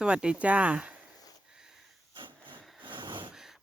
สวัสดีจ้า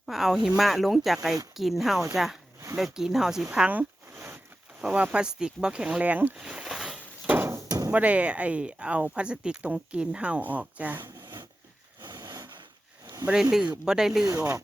มาเอาหิมะลงจากไอ้กินเห่าจ้ะเดี๋ยวกินเห่าสิพัง เพราะว่าพลาสติกบ่แข็งแรงบ่ได้ไอเอาพลาสติกตรงกินเห่าออกจ้ะบ่ได้ลือบ่ได้ลือออก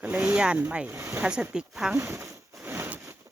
ก็เลยย่านใหม่พลาสติกพัง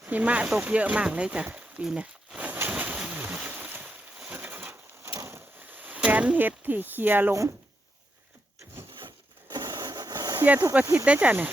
หิมะตกเยอะมากเลยจ้ะปีเนี้ย แฟน เห็ดที่เคลียลง เคลียทุกอาทิตย์ได้จ้ะเนี่ย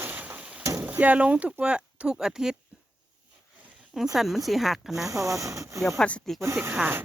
เคลียลงทุกว่าทุกอาทิตย์มังสั่นมันสีหักนะ เพราะว่าเดี๋ยวพลาสติกมันสิขาด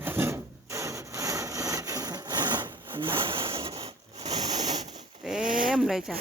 เต็มเลยจ้ะ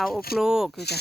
าวอกโลกคือจ้ะ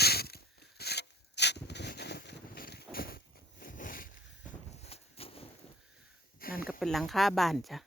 นั่นก็เป็นหลังคาบ้านจ้ะ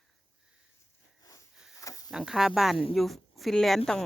หลังคาบ้านอยู่ฟินแลนด์ต้อง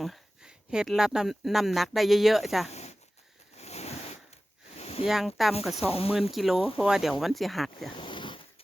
เฮ็ดรับน้ำน้ำหนักได้เยอะๆจ้ะยางต่ำกับสองหมื่นกิโลเพราะว่าเดี๋ยวมันสิหักจ้ะ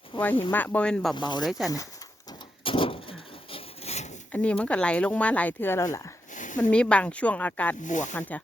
เพราะว่าหิมะบ่เป็นเบาๆเลยจ้ะเนี่ยอันนี้มันก็ไหลลงมาหลายเทือแล้วล่ะ มันมีบางช่วงอากาศบวกกันจ้ะ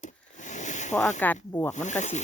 เพราะอากาศบวกมันก็สิ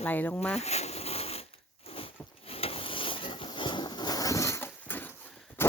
ไหลลงมา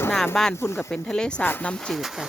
หน้าบ้านพุ่นก็เป็นทะเลสาบน้ำจืดจ้ะ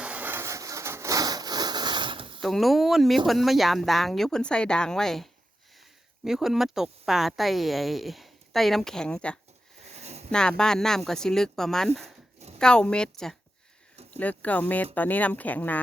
ตรงนู้นมีคนมายามด่างอยู่เพิ่นใส่ด่างไว้ มีคนมาตกปลาใต้ไอ้ใต้น้ำแข็งจ้ะหน้าบ้านน้ำก็สิลึกประมาณเก้าเมตรจ้ะลึกเก้าเมตร ตอนนี้น้ำแข็งหนา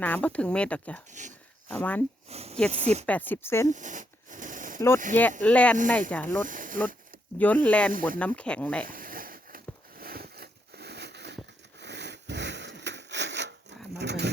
หนาบ่ถึงเมตรดอกจ้ะประมาณเจ็ดสิบแปดสิบเซนรถแยะแลนได้จ้ะรถรถยนต์แลนบนน้ำแข็งได้พามาเบิ่ง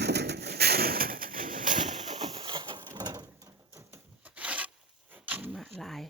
มาลาย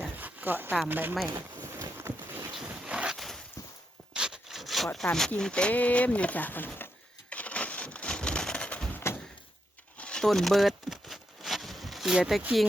จ้ะเกาะตามใบไม้เกาะตามกิ่งเต็มอยู่จ้ะคน ต้นเบิดเหลือแต่กิ่ง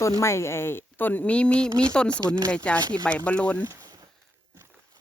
ต้นไม้ไอ้ต้นมีมีมีต้นสนเลยจ้ะที่ใบบอลลน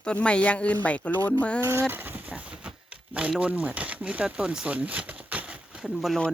ต้นไม้อย่างอื่นใบก็โลนเมิดจ้ะใบโลนเหมืดมีแต่ต้นสนต้นบอลลน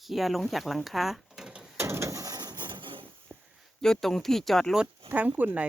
เคลียลงจากหลังคา อยู่ตรงที่จอดรถทั้งคุณไหน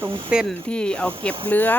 ตรงเต้นที่เอาเก็บเรือ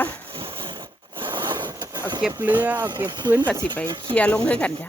เอาเก็บเรือ เอาเก็บพื้นกับสิไปเคลียร์ลงด้วยกันจ้ะ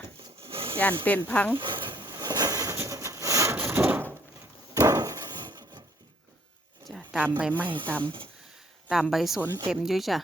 ย่านเต้นพังจ้ะตามใบไม้ตามตามใบสนเต็มอยู่จ้ะ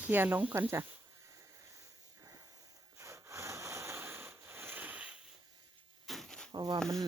เคลียร์ลงก่อนจ้ะ เพราะว่ามัน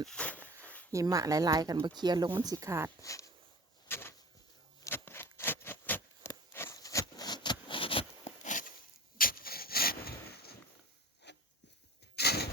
หิมะหลาย ๆ กันบ่เคลียร์ลงมันสิขาด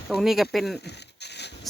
ตรงนี้ก็เป็น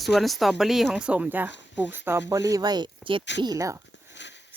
สวนสตรอเบอรี่ของสมจ้ะปลูกสตรอเบอรี่ไว้เจ็ดปีแล้ว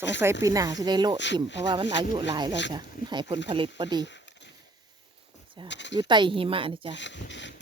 สงสัยปีหน้าจะได้โละถิ่ม เพราะว่ามันอายุหลายแล้วจ้ะมันให้ผลผลิตพอดีจ้ะอยู่ใต้หิมะนี่จ้ะ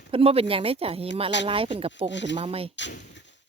เพิ่นบ่เป็นอย่างได้จ้ะหิมะละลายเพิ่นกับปงขึ้นมาไหม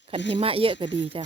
คันหิมะเยอะก็ดีจ้ะ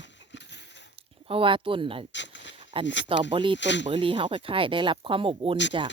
เพราะว่าต้นอันสตรอเบอรี่ต้นเบอร์รี่เขาคล้ายๆได้รับความอบอุ่นจาก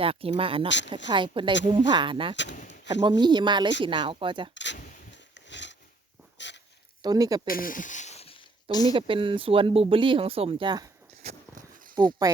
จากหิมะเนาะคล้ายๆเพิ่นได้หุ้มผ้านะคันบ่มีหิมะเลยสิหนาวก็จะตรงนี้ก็เป็น ตรงนี้ก็เป็นสวนบลูเบอร์รี่ของสมจ้ะปลูกไป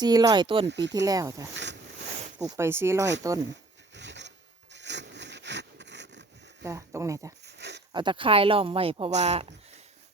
สี่ร้อยต้นปีที่แล้วจ้ะปลูกไปสี่ร้อยต้น จ้ะ ต รงไหนจ้ะเอาตะไคร่ล้อมไว้เพราะว่า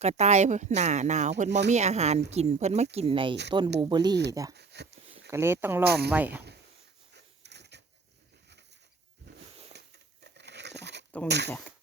กระต่ายหนาหนาวเพิ่นบ่มีอาหารกินเพิ่นมากินในต้นบูเบอรี่จ้ะก็เลยต้องล้อมไว้ตรงนี้จ้ะ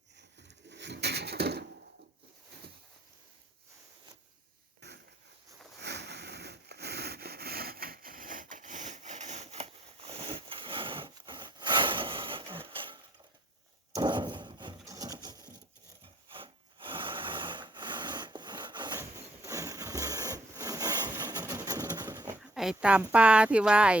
อ้ตามป่าที่ว่าไอ้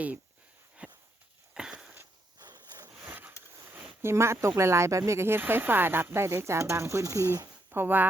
หิมะตกหลายๆแบบนี้ก็เฮ็ดไฟฟ้าดับได้เด้จ้าบางพื้นที่ เพราะว่า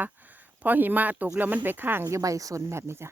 พอหิมะตกแล้วมันไปข้างอยู่ใบสนแบบนี้จ้ะ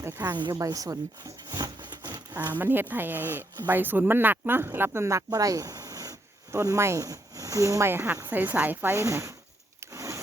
ไปข้างอยู่ใบสนอ่ามันเฮ็ดให้ไอ้ใบสนมันหนักเนาะรับน้ำหนักบ่ได้ต้นไม้กิ่งไม้หักใส่สายไฟไหม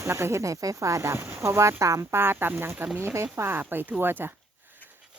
แล้วก็เฮ็ดให้ไฟฟ้าดับ เพราะว่าตามป่าตามยังก็มีไฟฟ้าไปทั่วจ้ะ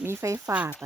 มีไฟฟ้าไป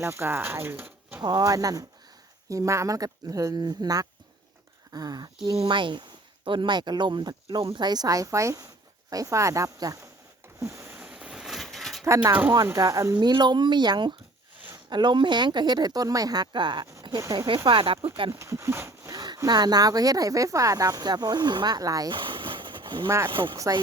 แล้วก็ไอ้พอนั่นหิมะมันก็หนัก อ่ากิ่งไม้ต้นไม้ก็ลมลมใส่สายไฟ ไฟฟ้าดับจ้ะถ้าหนาวร้อนก็มีลมมีหยังลมแห้งก็เฮ็ดให้ต้นไม้หักก็เฮ็ดให้ไฟฟ้าดับคือกัน หน้าหนาวก็เฮ็ดให้ไฟฟ้าดับจ้ะเพราะหิมะหลายหิมะตกใส่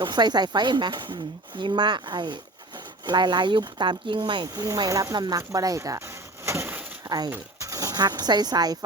ตกใส่สายไฟไหมอืมหิมะไอ้ หลายๆอยู่ตามกิ่งไม้กิ่งไม้รับน้ำหนักบ่ได้ก็ไอ้หักใส่สายไฟ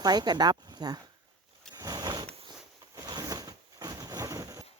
ไฟก็ดับจ้ะ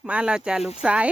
มาเราจะลูกซ้าย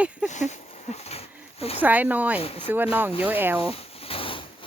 ลูกซ้ายน้อยซื้อว่าน้องโยแอล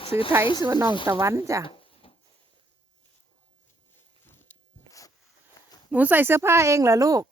ซื้อไทยซื้อว่าน้องตะวันจ้ะหนูใส่เสื้อผ้าเองเหรอลูก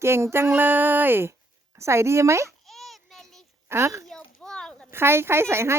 เก่งจังเลย ใส่ดีไหม อะใครใครใส่ให้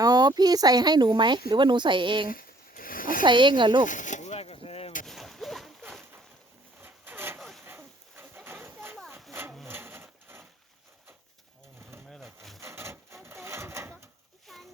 อ๋อพี่ใส่ให้หนูไหมหรือว่าหนูใส่เองเอาใส่เองเหรอลูก Tuleeko se Eemet? On se melkein.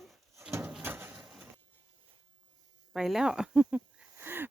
ไปแล้ว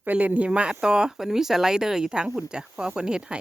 ไปเล่นหิมะต่อเพิ่นมีสไลเดอร์อยู่ทางพุ่นจ้ะเพราะว่าเพิ่นเฮ็ดให้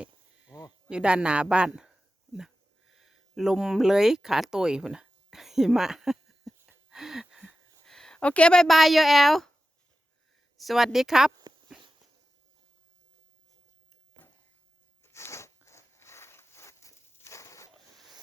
Oh, อยู่ด้านหน้าบ้านนะ ลมเลยขาโตยพุ่นน่ะหิมะ โอเคบายบายโยแอล สวัสดีครับ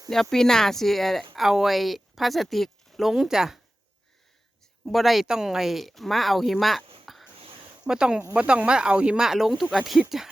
เดี๋ยวปีหน้าสิ เอาไอ้พลาสติกลงจ้ะบ่ได้ต้องไอ้มาเอาหิมะบ่ต้องบ่ต้องมาเอาหิมะลงทุกอาทิตย์จ้ะ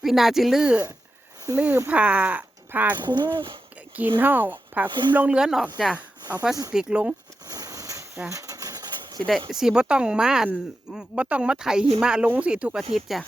ปีหน้าสิลื้อลื้อผ่าผ่าคุ้ม กินห่อผ่าคุ้มลงเลือนออกจ้ะเอาพลาสติกลงจ้ะสิได้สิบ่ต้องมาอั่นบ่ต้องมาไถหิมะลงสิทุกอาทิตย์จ้ะ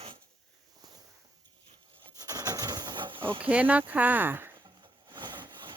โอเคเนาะค่ะ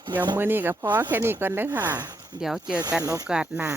เดี๋ยวมือนี้ก็พอแค่นี้ก่อนเด้อค่ะ เดี๋ยวเจอกันโอกาสหน้า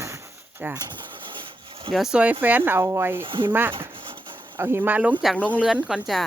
จ้ะเดี๋ยวซวยแฟนเอาไว้หิมะ เอาหิมะลงจากโรงเรือนก่อนจ้า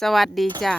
สวัสดีจ้า